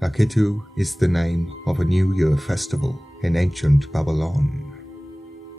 Akitu is the name of a New Year festival in ancient Babylon.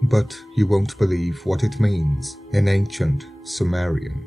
But you won't believe what it means in ancient Sumerian.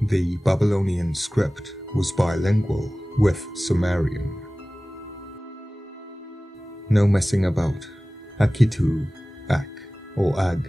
The Babylonian script was bilingual with Sumerian. No messing about. Akitu, ak, or ag,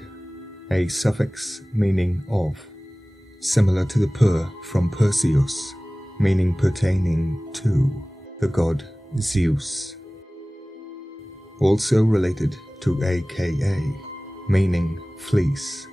a suffix meaning of, similar to the per from Perseus, meaning pertaining to the god Zeus. Also related to aka, meaning fleece,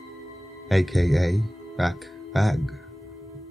aka ak, ag,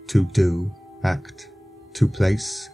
to do, act, to place,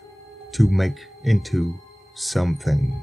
to make into something.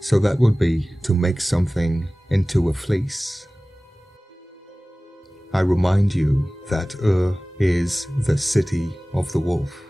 So that would be to make something into a fleece. I remind you that Ur is the city of the wolf,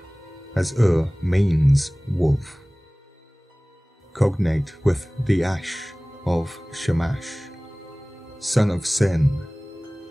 as Ur means wolf. Cognate with the ash of Shamash, son of Sin,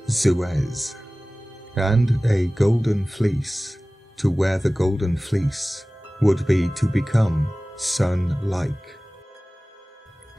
Zuez, and a golden fleece. To wear the golden fleece would be to become sun-like.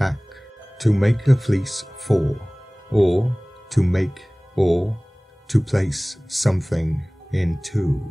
Ak, to make a fleece for, or to make or to place something into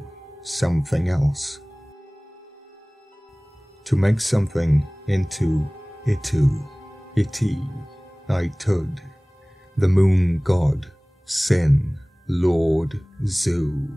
something else. To make something into itu, iti, itud, the moon god, sin, lord, zu,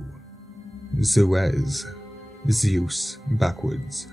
zuez, Zeus backwards.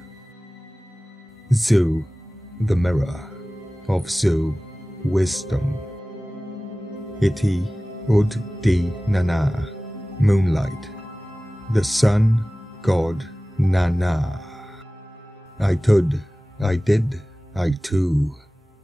Zu, the mirror of Zu, wisdom. Iti ud di nana, moonlight. The sun god Nana. I tud, I did, I too,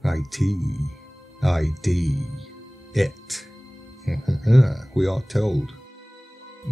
I tea, I d, it. we are told.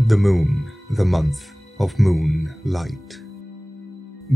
The moon, the month of moonlight.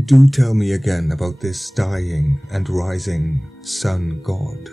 Do tell me again about this dying and rising sun god.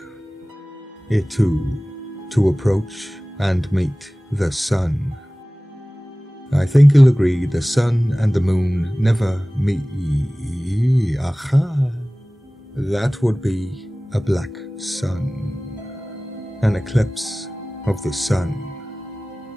Itu, to approach and meet the sun. I think you'll agree the sun and the moon never meet. Aha! That would be a black sun. An eclipse of the sun.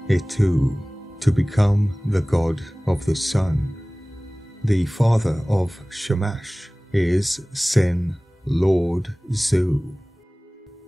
Itu, to become the god of the sun. The father of Shamash is Sin Lord Zu.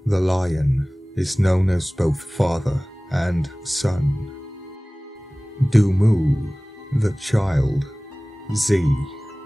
The lion is known as both father and son. Dumu, the child. Z,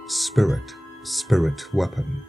spirit, spirit weapon.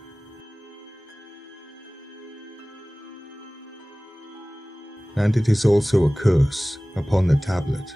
And it is also a curse upon the tablet.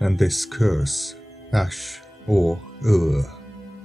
And this curse, Ash or Ur,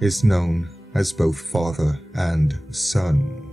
is known as both father and son.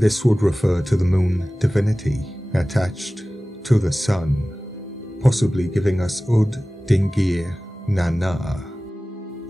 This would refer to the moon divinity attached to the sun, possibly giving us Ud Dingir Nana,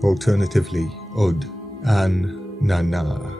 alternatively Ud An Nana,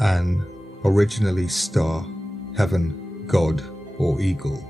An originally star, heaven, god, or eagle.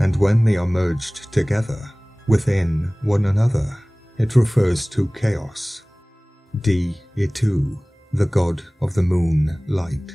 And when they are merged together within one another, it refers to chaos. Di Itu, the god of the moon light.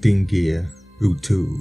Dingir Utu,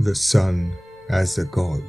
the sun as a god.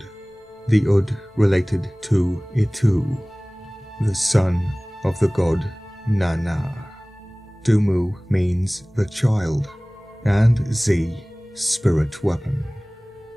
The Ud related to Itu, the son of the god Nana. Dumu means the child, and Z, spirit weapon,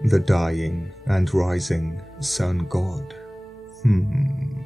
the dying and rising sun god. Hmm.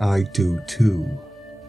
I do too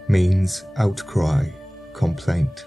means outcry, complaint,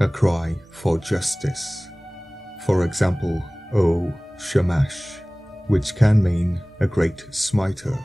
a cry for justice. For example, O Shamash, which can mean a great smiter,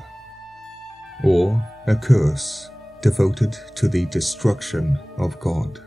or a curse devoted to the destruction of God.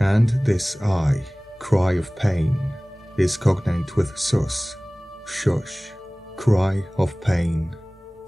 And this I, cry of pain, is cognate with sus, shush, cry of pain,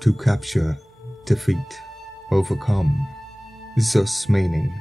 to capture, defeat, overcome. sus meaning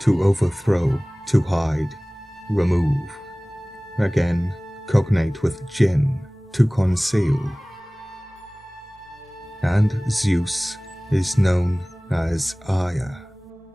to overthrow, to hide, remove. Again, cognate with Jin, to conceal. And Zeus is known as Aya,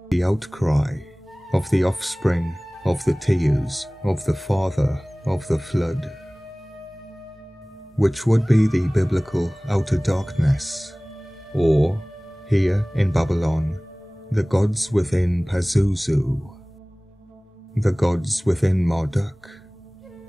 the outcry of the offspring of the tears of the father of the flood, which would be the biblical outer darkness, or, here in Babylon, the gods within Pazuzu, the gods within Marduk,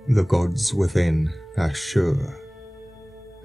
the gods within Ashur,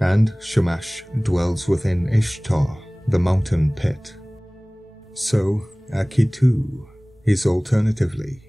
and Shamash dwells within Ishtar, the mountain pit. So Akitu is alternatively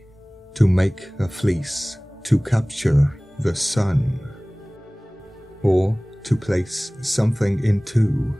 to make a fleece to capture the sun, or to place something into,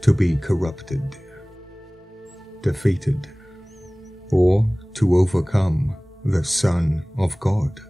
to be corrupted, defeated, or to overcome the Son of God,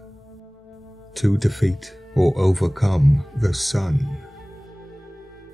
to defeat or overcome the sun.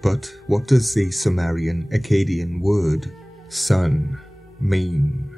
But what does the Sumerian Akkadian word sun mean?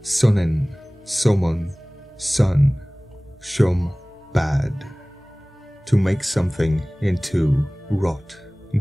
Sunin, sumun, sun, shum, bad. To make something into rot,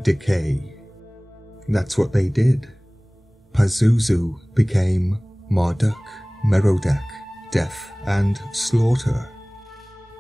decay. That's what they did. Pazuzu became Marduk, Merodach, death and slaughter,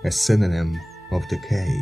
a synonym of decay,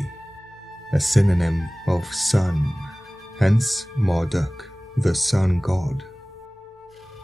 a synonym of sun, hence Marduk, the sun god.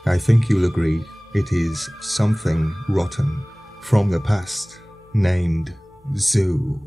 I think you'll agree it is something rotten from the past named Zu,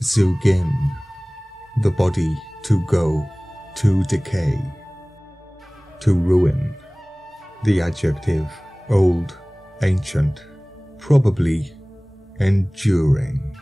Zugin, the body to go, to decay, to ruin, the adjective old, ancient, probably enduring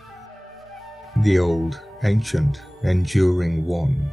the old, ancient, enduring one,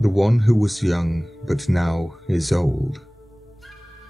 the one who was young but now is old.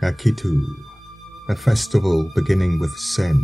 Akitu, a festival beginning with Sin,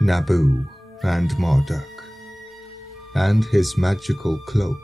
Nabu, and Marduk, and his magical cloak,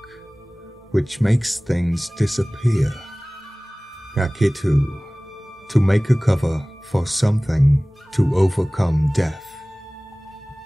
which makes things disappear. Akitu, to make a cover for something to overcome death.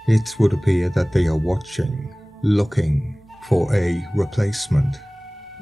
It would appear that they are watching, looking for a replacement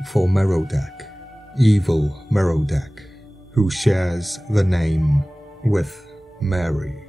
for Merodach, evil Merodach, who shares the name with Mary.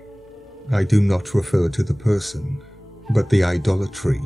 I do not refer to the person, but the idolatry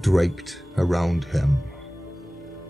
draped around him.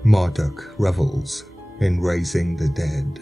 Marduk revels in raising the dead.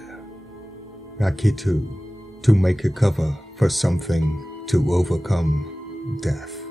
Akitu, to make a cover for something to overcome death.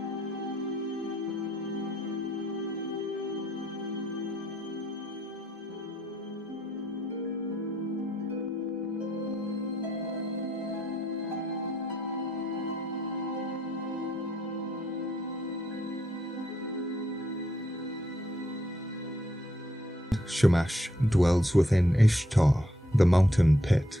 Shamash dwells within Ishtar, the mountain pit.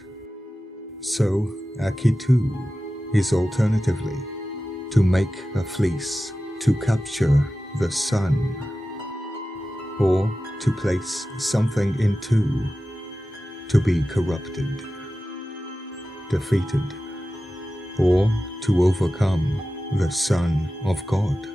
So Akitu is alternatively to make a fleece to capture the sun, or to place something into, to be corrupted, defeated, or to overcome the Son of God,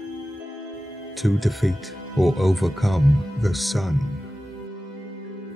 to defeat or overcome the sun.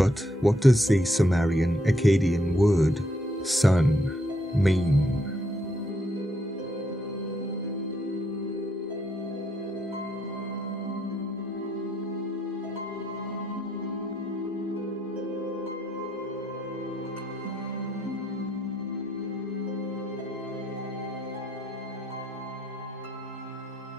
But what does the Sumerian Akkadian word sun mean?